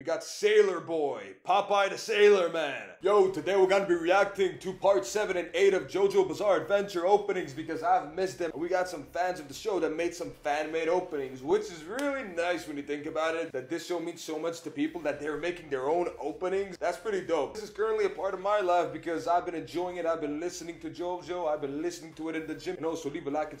We got Sailor Boy, Popeye the Sailor Man. Yo, today we're gonna be reacting to part 7 and 8 of JoJo Bizarre Adventure openings because I've missed them. We got some fans of the show that made some fan-made openings, which is really nice when you think about it. That this show means so much to people that they're making their own openings. That's pretty dope. This is currently a part of my life because I've been enjoying it. I've been listening to JoJo. I've been listening to it in the gym. And also leave a like and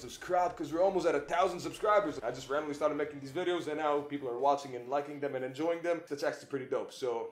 subscribe because we're almost at a thousand subscribers. I just randomly started making these videos and now people are watching and liking them and enjoying them. Actually pretty dope. So,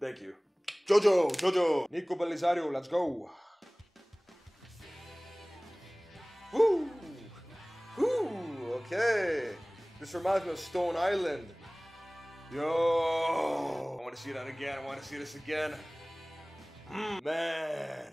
thank you. Jojo, Jojo, Nico Belisario, let's go. Woo, woo, okay. This reminds me of Stone Island. Yo, I want to see that again. I want to see this again. Mm, man.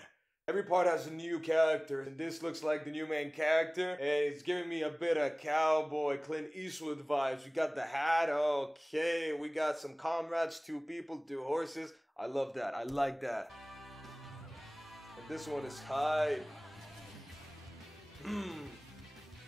Every part has a new character, and this looks like the new main character. And it's giving me a bit of cowboy Clint Eastwood vibes. We got the hat, okay. We got some comrades, two people, two horses. I love that. I like that. And this one is hype. Hmm.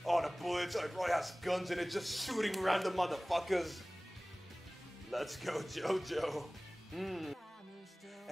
Oh, the bullets. It probably has guns in it, just shooting random motherfuckers. Let's go, JoJo. Hmm.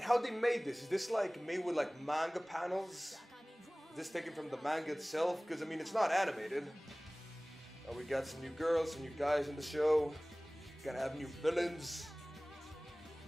How they made this? Is this like made with like manga panels? Is this taken from the manga itself? Because I mean, it's not animated. Oh, we got some new girls, some new guys in the show. Gotta have new villains.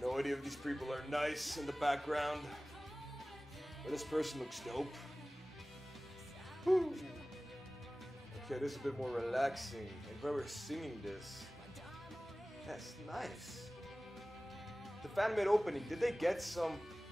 No idea if these people are nice in the background. But this person looks dope. Whew. Okay, this is a bit more relaxing. And whoever's singing this, that's nice the fan made opening, did they get some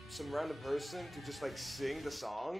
some random person to just like sing the song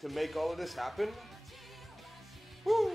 to make all of this happen? Woo!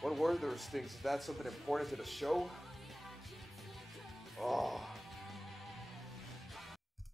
What were those things? Is that something important to the show? Oh.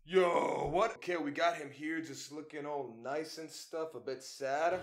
Yo, what? Okay, we got him here just looking all nice and stuff, a bit sad.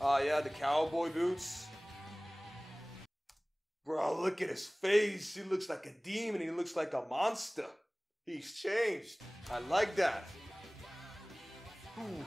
Ah, uh, yeah, the cowboy boots. Bro, look at his face. He looks like a demon. He looks like a monster. He's changed. I like that. Ooh.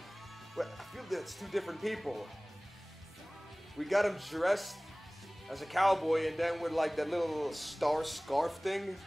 But I feel that's two different people. We got him dressed as a cowboy and then with like that little star scarf thing.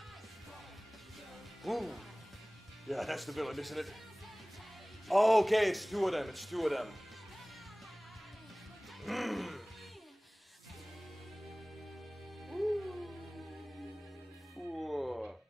Ooh. Yeah, that's the villain, isn't it? Oh, okay, it's two of them. It's two of them. Hmm.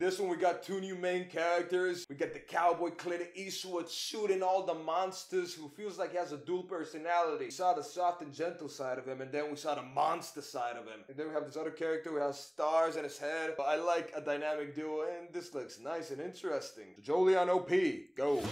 This one we got two new main characters. We got the cowboy Clint Eastwood shooting all the monsters who feels like he has a dual personality. We saw the soft and gentle side of him and then we saw the monster side of him. And then we have this other character who has stars in his head. But I like a dynamic duo and this looks nice and interesting. JoJolion OP, go.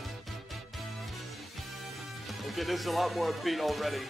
Okay, this is a lot more upbeat already.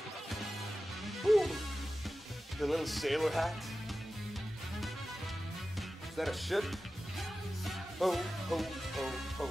The little sailor hat. Is that a ship? Oh, oh, oh, oh.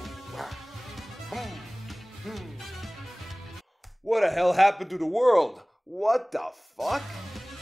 Hmm. Hmm. What the hell happened to the world? What the fuck?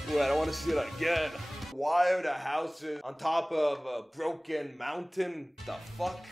I don't want to see it again. Why are the houses on top of a broken mountain? The fuck?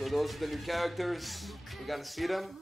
So those are the new characters. We gotta see them.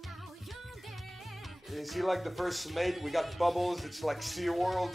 You see like the first mate, we got Bubbles, it's like SeaWorld.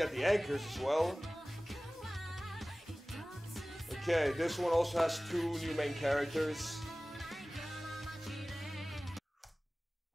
Got the anchors as well. Okay, this one also has two new main characters.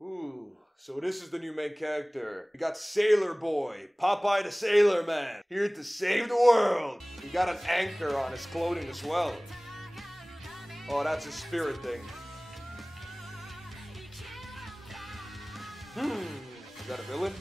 Ooh, so this is the new main character. We got Sailor Boy, Popeye the Sailor Man, here to save the world. He got an anchor on his clothing as well. Oh, that's a spirit thing. Hmm, is that a villain?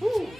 Mm.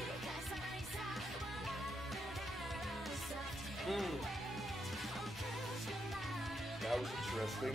That was interesting.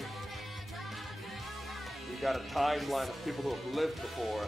We got a timeline of people who have lived before.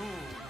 Mm.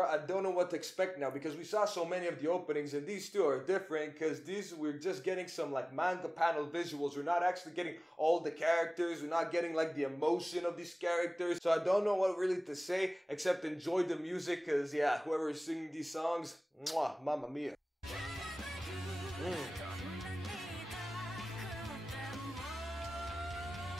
Bro, I don't know what to expect now because we saw so many of the openings and these two are different because these we're just getting some like manga panel visuals. We're not actually getting all the characters. We're not getting like the emotion of these characters. So I don't know what really to say except enjoy the music because yeah, whoever is singing these songs, mwah, mamma mia. Mm.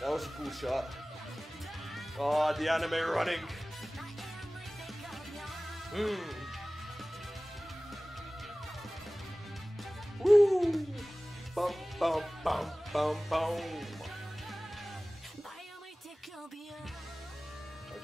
That was a cool shot. Oh, the anime running. Hmm. Woo! Bum, bum, bum, bum, bum.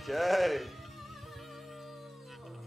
Okay.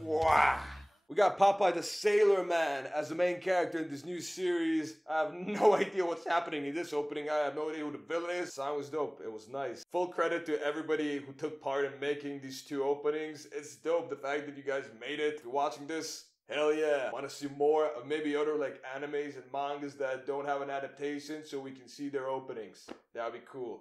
Wow. We got Popeye the Sailor Man as the main character in this new series. I have no idea what's happening in this opening. I have no idea who the villain is. Sound was dope. It was nice. Full credit to everybody who took part in making these two openings. It's dope the fact that you guys made it. If you're watching this, Hell yeah. Want to see more of maybe other like animes and mangas that don't have an adaptation so we can see their openings. That would be cool.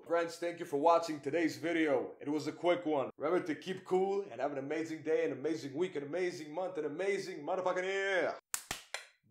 Friends, thank you for watching today's video. It was a quick one. Remember to keep cool and have an amazing day, an amazing week, an amazing month, an amazing motherfucking year.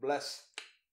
Bless.